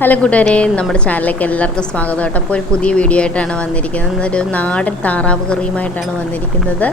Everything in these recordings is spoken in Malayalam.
ഹലോ കൂട്ടുകാരെ നമ്മുടെ ചാനലിലേക്ക് എല്ലാവർക്കും സ്വാഗതം. കേട്ടോ അപ്പോൾ ഒരു പുതിയ വീഡിയോ ആയിട്ടാണ് വന്നിരിക്കുന്നത്. ഒരു നാടൻ താറാവ് കറിയുമായിട്ടാണ് വന്നിരിക്കുന്നത്.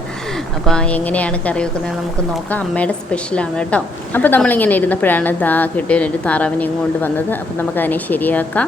അപ്പോൾ എങ്ങനെയാണ് കറി വെക്കുന്നത് നമുക്ക് നോക്കാം. അമ്മയുടെ സ്പെഷ്യലാണ് കേട്ടോ. അപ്പോൾ നമ്മളിങ്ങനെ ഇരുന്നപ്പോഴാണ് ദാ കിട്ടിയൊരു താറാവിനെയും കൊണ്ട് വന്നത്. അപ്പോൾ നമുക്കതിനെ ശരിയാക്കാം.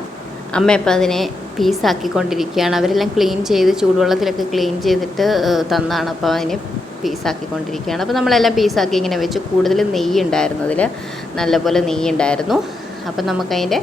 അമ്മ ഇപ്പോൾ അതിനെ പീസാക്കിക്കൊണ്ടിരിക്കുകയാണ് അവരെല്ലാം ക്ലീൻ ചെയ്ത് ചൂടുവെള്ളത്തിലൊക്കെ ക്ലീൻ ചെയ്തിട്ട് തന്നാണ് അപ്പോൾ അതിനെ പീസാക്കിക്കൊണ്ടിരിക്കുകയാണ് അപ്പോൾ നമ്മളെല്ലാം പീസാക്കി ഇങ്ങനെ വെച്ച് കൂടുതൽ നെയ്യ് ഉണ്ടായിരുന്നു അതിൽ നല്ലപോലെ നെയ്യ് ഉണ്ടായിരുന്നു. അപ്പം നമുക്കതിന്റെ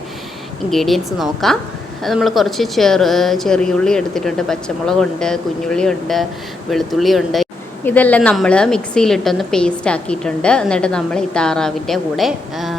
ഇൻഗ്രീഡിയൻസ് നോക്കാം. നമ്മൾ കുറച്ച് ചെറു ചെറിയുള്ളി എടുത്തിട്ടുണ്ട് പച്ചമുളകുണ്ട് കുഞ്ഞുള്ളിയുണ്ട് വെളുത്തുള്ളിയുണ്ട്. ഇതെല്ലാം നമ്മൾ മിക്സിയിലിട്ടൊന്ന് പേസ്റ്റ് ആക്കിയിട്ടുണ്ട്. എന്നിട്ട് നമ്മൾ ഈ താറാവിന്റെ കൂടെ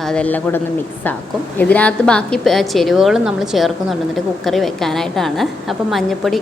അതെല്ലാം കൂടെ ഒന്ന് മിക്സ് ആക്കും. ഇതിനകത്ത് ബാക്കി ചേരുവകളും നമ്മൾ ചേർക്കുന്നുണ്ട്. എന്നിട്ട് കുക്കറി വെക്കാനായിട്ടാണ്. അപ്പം മഞ്ഞൾപ്പൊടി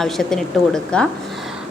ആവശ്യത്തിന് ഇട്ട് കൊടുക്കുക.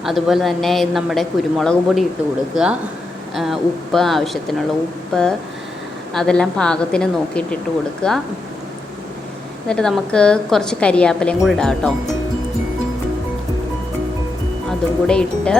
അതുപോലെ തന്നെ നമ്മുടെ കുരുമുളക് പൊടി ഇട്ട് കൊടുക്കുക. ഉപ്പ് ആവശ്യത്തിനുള്ള ഉപ്പ് അതെല്ലാം പാകത്തിന് നോക്കിയിട്ട് ഇട്ട് കൊടുക്കുക. എന്നിട്ട് നമുക്ക് കുറച്ച് കരിയാപ്പിലയും കൂടി ഇടാം കേട്ടോ. അതും കൂടെ ഇട്ട്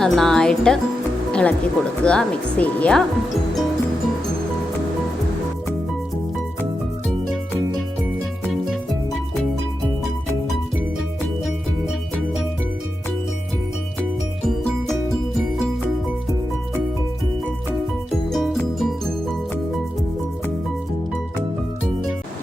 നന്നായിട്ട് ഇളക്കി കൊടുക്കുക മിക്സ് ചെയ്യുക.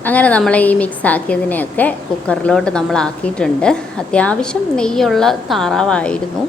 അങ്ങനെ നമ്മൾ ഈ മിക്സ് ആക്കിയതിനെയൊക്കെ കുക്കറിലോട്ട് നമ്മൾ ആക്കിയിട്ടുണ്ട് അത്യാവശ്യം നെയ്യുള്ള താറാവായിരുന്നു.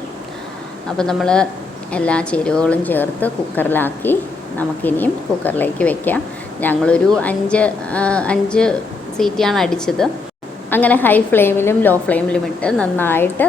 അപ്പോൾ നമ്മൾ എല്ലാ ചേരുവകളും ചേർത്ത് കുക്കറിലാക്കി നമുക്കിനിയും കുക്കറിലേക്ക് വെക്കാം. ഞങ്ങളൊരു അഞ്ച് അഞ്ച് സീറ്റിയാണ് അടിച്ചത്. അങ്ങനെ ഹൈ ഫ്ലെയിമിലും ലോ ഫ്ലെയിമിലും ഇട്ട് നന്നായിട്ട്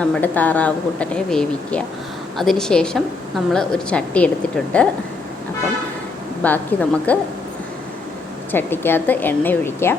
നമ്മുടെ താറാവ് കൂട്ടനെ വേവിക്കുക. അതിനുശേഷം നമ്മൾ ഒരു ചട്ടി എടുത്തിട്ടുണ്ട്. അപ്പം ബാക്കി നമുക്ക് ചട്ടിക്കകത്ത് എണ്ണ ഒഴിക്കാം.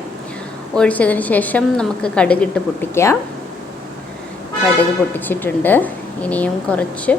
ഒഴിച്ചതിന് ശേഷം നമുക്ക് കടുകിട്ട് പൊട്ടിക്കാം. കടുക് പൊട്ടിച്ചിട്ടുണ്ട്. ഇനിയും കുറച്ച്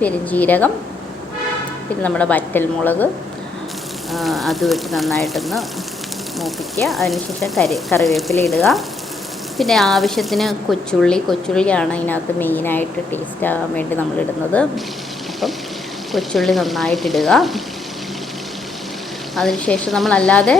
പെരുംജീരകം പിന്നെ നമ്മുടെ വറ്റൽമുളക് ആ, വെച്ച് നന്നായിട്ടൊന്ന് മൂപ്പിക്കുക. അതിനുശേഷം കറി കറിവേപ്പില ഇടുക. പിന്നെ ആവശ്യത്തിന് കൊച്ചുള്ളി കൊച്ചുള്ളിയാണ് ഇതിനകത്ത് മെയിനായിട്ട് ടേസ്റ്റ് ആകാൻ വേണ്ടി നമ്മൾ ഇടുന്നത്. അപ്പം കൊച്ചുള്ളി നന്നായിട്ടിടുക. അതിനുശേഷം നമ്മളല്ലാതെ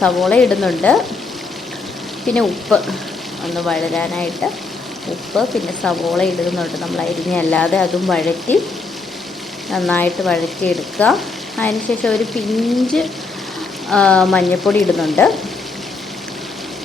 സവോള ഇടുന്നുണ്ട്. പിന്നെ ഉപ്പ് ഒന്ന് വഴരാനായിട്ട് ഉപ്പ് പിന്നെ സവോള ഇടുന്നുണ്ട് നമ്മൾ അരിഞ്ഞല്ലാതെ. അതും വഴറ്റി നന്നായിട്ട് വഴറ്റി എടുക്കുക അതിനുശേഷം ഒരു പിഞ്ച് മഞ്ഞൾപ്പൊടി ഇടുന്നുണ്ട്.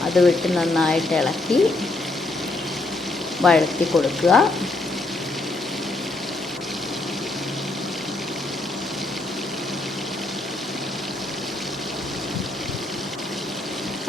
അത് വിട്ട് നന്നായിട്ട് ഇളക്കി വഴറ്റി കൊടുക്കുക.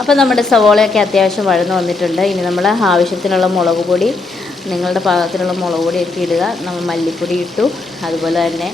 അപ്പോൾ നമ്മുടെ സവോളയൊക്കെ അത്യാവശ്യം വഴന്നു വന്നിട്ടുണ്ട്. ഇനി നമ്മൾ ആവശ്യത്തിനുള്ള മുളക് പൊടി നിങ്ങളുടെ പാകത്തിനുള്ള മുളക് പൊടിയൊക്കെ ഇടുക. നമ്മൾ മല്ലിപ്പൊടി ഇട്ടു. അതുപോലെ തന്നെ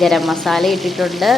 ഗരം മസാല ഇട്ടിട്ടുണ്ട്.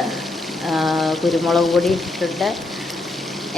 കുരുമുളക് പൊടി ഇട്ടിട്ടുണ്ട്.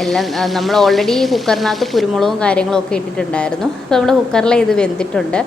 എല്ലാം നമ്മൾ ഓൾറെഡി കുക്കറിനകത്ത് കുരുമുളകും കാര്യങ്ങളും ഒക്കെ ഇട്ടിട്ടുണ്ടായിരുന്നു. അപ്പോൾ നമ്മുടെ കുക്കറിൽ ഇത് വെന്തിട്ടുണ്ട്.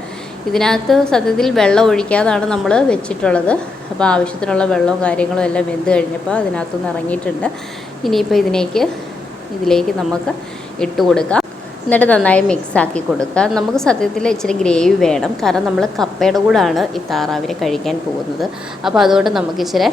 ഇതിനകത്ത് സത്യത്തിൽ വെള്ളം ഒഴിക്കാതാണ് നമ്മൾ വെച്ചിട്ടുള്ളത്. അപ്പോൾ ആവശ്യത്തിനുള്ള വെള്ളവും കാര്യങ്ങളും എല്ലാം വെന്ത് കഴിഞ്ഞപ്പോൾ അതിനകത്തുനിന്ന് ഇറങ്ങിയിട്ടുണ്ട്. ഇനിയിപ്പോൾ ഇതിലേക്ക് ഇതിലേക്ക് നമുക്ക് ഇട്ട് കൊടുക്കാം. എന്നിട്ട് നന്നായി മിക്സ് ആക്കി കൊടുക്കുക നമുക്ക് സത്യത്തിൽ ഇച്ചിരി ഗ്രേവി വേണം. കാരണം നമ്മൾ കപ്പയുടെ കൂടാണ് ഈ താറാവിനെ കഴിക്കാൻ പോകുന്നത്. അപ്പോൾ അതുകൊണ്ട് നമുക്ക് ഇച്ചിരി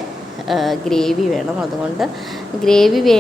ഗ്രേവി വേണം. അതുകൊണ്ട് ഗ്രേവി വേ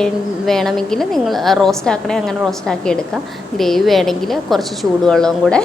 വേണമെങ്കിൽ നിങ്ങൾ റോസ്റ്റ് ആക്കണേ അങ്ങനെ റോസ്റ്റ് ആക്കി എടുക്കാം. ഗ്രേവി വേണമെങ്കിൽ കുറച്ച് ചൂടുവെള്ളവും കൂടെ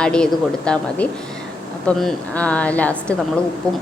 ആഡ് ചെയ്ത് കൊടുത്താൽ മതി. അപ്പം ലാസ്റ്റ് നമ്മൾ ഉപ്പും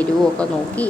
എരിവും ഒക്കെ നോക്കി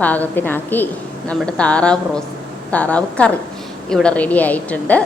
പാകത്തിനാക്കി നമ്മുടെ താറാവ് റോസ് താറാവ് കറി ഇവിടെ റെഡി ആയിട്ടുണ്ട്.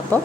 അപ്പം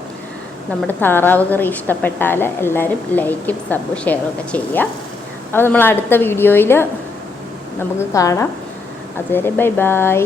നമ്മുടെ താറാവ് കറി ഇഷ്ടപ്പെട്ടാൽ എല്ലാവരും ലൈക്കും സബും ഷെയറും ഒക്കെ ചെയ്യുക. അപ്പോൾ നമ്മൾ അടുത്ത വീഡിയോയിൽ നമുക്ക് കാണാം. അതുവരെ ബൈ ബൈ